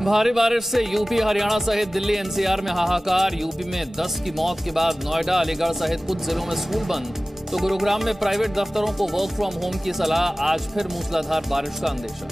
भारी बारिश से यूपी, हरियाणा सहित दिल्ली, एनसीआर में हाहाकार। यूपी में 10 की मौत के बाद नोएडा, अलीगढ़ सहित कुछ जिलों में स्कूल बंद। तो गुरुग्राम में प्राइवेट दफ्तरों को वर्क फ्रॉम होम की सलाह। आज फिर मूसलाधार बारिश का अंदेशा।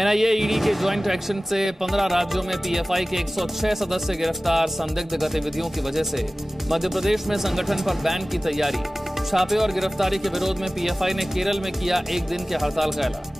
एनआईए, ईडी के ज्वाइंट एक्शन से 15 राज्यों में पीएफआई के 106 सदस्य गिरफ़्तार, संदिग्ध गतिविधियों की वजह से। मध्य प्रदेश में संगठन पर बैन की तैयारी। छापे और गिरफ्तारी के विरोध में पीएफआई ने केरल में किया एक दिन के हड़ताल का ऐलान।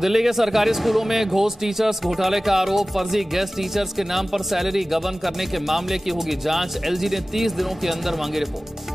दिल्ली के सरकारी स्कूलों में घोष टीचर्स घोटाले का आरोप, फर्जी गेस्ट टीचर्स के नाम पर सैलरी गबन करने के मामले की होगी जाँच, एलजी ने 30 दिनों के अंदर मांगी रिपोर्ट।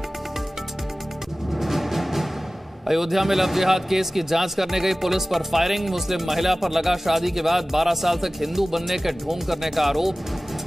अयोध्या में लव जिहाद केस की जाँच करने गई पुलिस पर फायरिंग, मुस्लिम महिला पर लगा शादी के बाद 12 साल तक हिंदू बनने के ढोंग करने का आरोप।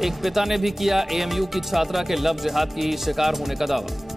एक पिता ने भी किया एएमयू की छात्रा के लव जिहाद की शिकार होने का दावा।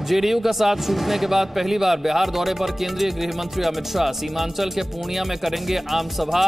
जेडीयू का साथ छूटने के बाद पहली बार बिहार दौरे पर केंद्रीय गृह मंत्री अमित शाह सीमांचल के पूर्णिया में करेंगे आम सभा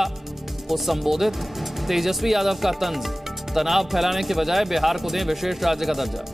को संबोधित। तेजस्वी यादव का तंज, तनाव फैलाने के बजाय बिहार को दें विशेष राज्य का दर्जा।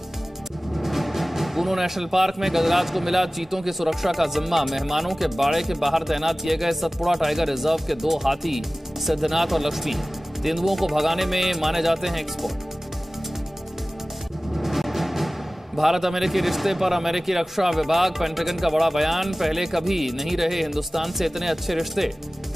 पूनो नेशनल पार्क में गजराज को मिला चीतों की सुरक्षा का जिम्मा। मेहमानों के बाड़े के बाहर तैनात किए गए सतपुड़ा टाइगर रिज़र्व के दो हाथी सिद्धनाथ और लक्ष्मी, तेंदुओं को भगाने में माने जाते हैं एक्सपर्ट। भारत अमेरिकी रिश्ते पर अमेरिकी रक्षा विभाग पेंटागन का बड़ा बयान, पहले कभी नहीं रहे हिंदुस्तान से इतने अच्छे रिश्ते।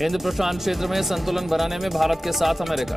हिंद प्रशांत क्षेत्र में संतुलन बनाने में भारत के साथ अमेरिका।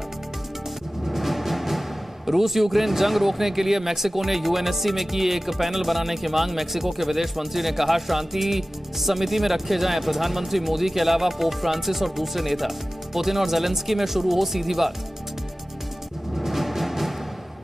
रूस यूक्रेन जंग रोकने के लिए मेक्सिको ने यूएनएससी में की एक पैनल बनाने की मांग। मेक्सिको के विदेश मंत्री ने कहा, शांति समिति में रखे जाएँ। प्रधानमंत्री मोदी के अलावा पोप फ्रांसिस और दूसरे नेता। पुतिन और जेलेंस्की में शुरू हो सीधी बात।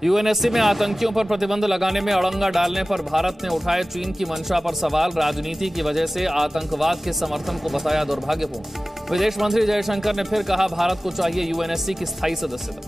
यूएनएससी में आतंकियों पर प्रतिबंध लगाने में अड़ंगा डालने पर भारत ने उठाए चीन की मंशा पर सवाल। राजनीति की वजह से आतंकवाद के समर्थन को बताया दुर्भाग्यपूर्ण। विदेश मंत्री जयशंकर ने फिर कहा, भारत को चाहिए यूएनएससी की स्थायी सदस्यता।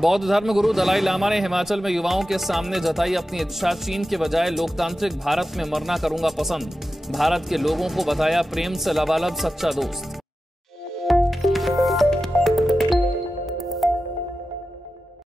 बौद्ध धर्म गुरु दलाई लामा ने हिमाचल में युवाओं के सामने जताई अपनी इच्छा। चीन के बजाय लोकतांत्रिक भारत में मरना करूँगा पसंद। भारत के लोगों को बताया, प्रेम से लबालब, सच्चा दोस्त।